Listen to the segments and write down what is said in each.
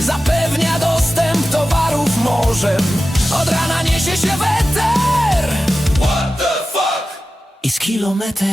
Zapewnia dostęp towarów morzem Od rana niesie się weter What the fuck? I z kilometr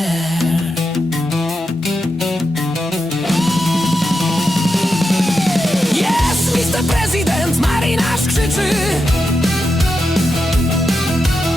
Jest Mr. Prezydent, marynarz krzyczy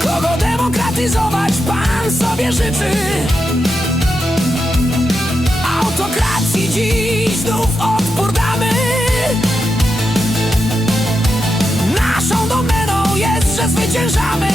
Kogo demokratyzować pan sobie życzy że zwyciężamy.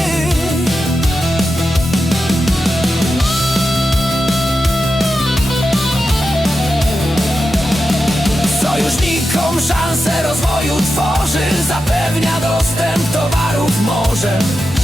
Sojusznikom szansę rozwoju tworzy Zapewnia dostęp towarów morzem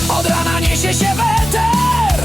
Od rana niesie się weter.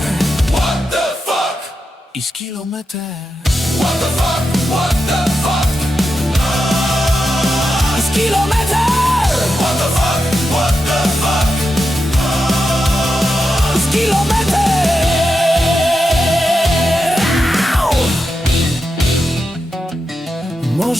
What the fuck? I z kilometr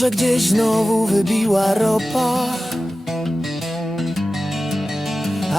Może gdzieś znowu wybiła ropa.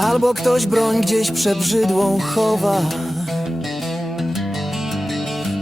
Albo ktoś broń gdzieś przebrzydłą chowa.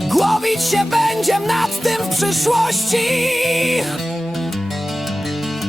Głowić się będziem nad tym w przyszłości.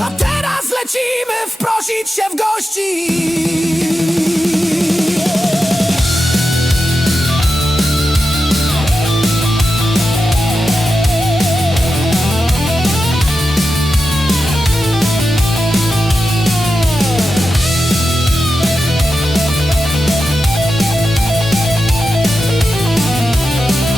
A teraz lecimy wprosić się w gości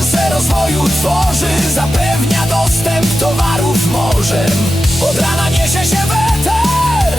Szansę rozwoju tworzy Zapewnia dostęp towarów morzem Od rana niesie się weter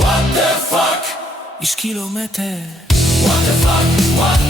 What the fuck? Iż kilometr What the fuck? What